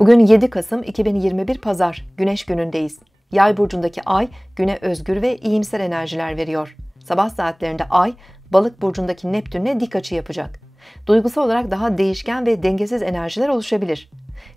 Bugün 7 Kasım 2021 Pazar, Güneş günündeyiz. Yay burcundaki ay güne özgür ve iyimser enerjiler veriyor. Sabah saatlerinde ay balık burcundaki Neptün'le dik açı yapacak. Duygusal olarak daha değişken ve dengesiz enerjiler oluşabilir.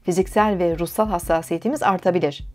Fiziksel ve ruhsal hassasiyetimiz artabilir.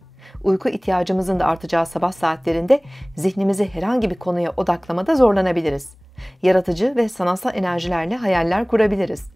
Uyku ihtiyacımızın da artacağı sabah saatlerinde zihnimizi herhangi bir konuya odaklamada zorlanabiliriz. Yaratıcı ve sanatsal enerjilerle hayaller kurabiliriz.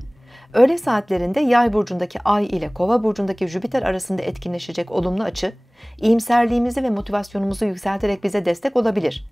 Öğle saatlerinde Yay burcundaki Ay ile Kova burcundaki Jüpiter arasında etkinleşecek olumlu açı, iyimserliğimizi ve motivasyonumuzu yükselterek bize destek olabilir.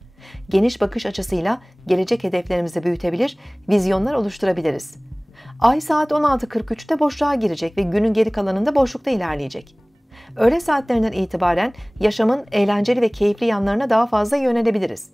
Geniş bakış açısıyla gelecek hedeflerimizi büyütebilir, vizyonlar oluşturabiliriz. Ay saat 16.43'te boşluğa girecek ve günün geri kalanında boşlukta ilerleyecek. Öğle saatlerinden itibaren yaşamın eğlenceli ve keyifli yanlarına daha fazla yönelebiliriz.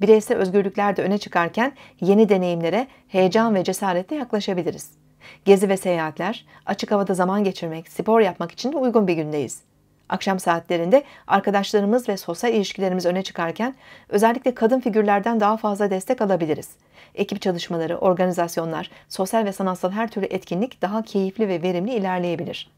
Bireysel özgürlükler de öne çıkarken yeni deneyimlere heyecan ve cesaretle yaklaşabiliriz. Gezi ve seyahatler, açık havada zaman geçirmek, spor yapmak için de uygun bir gündeyiz. Akşam saatlerinde arkadaşlarımız ve sosyal ilişkilerimiz öne çıkarken özellikle kadın figürlerden daha fazla destek alabiliriz. Ekip çalışmaları, organizasyonlar, sosyal ve sanatsal her türlü etkinlik daha keyifli ve verimli ilerleyebilir.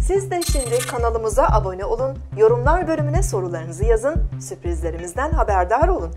Siz de şimdi kanalımıza abone olun, yorumlar bölümüne sorularınızı yazın, sürprizlerimizden haberdar olun.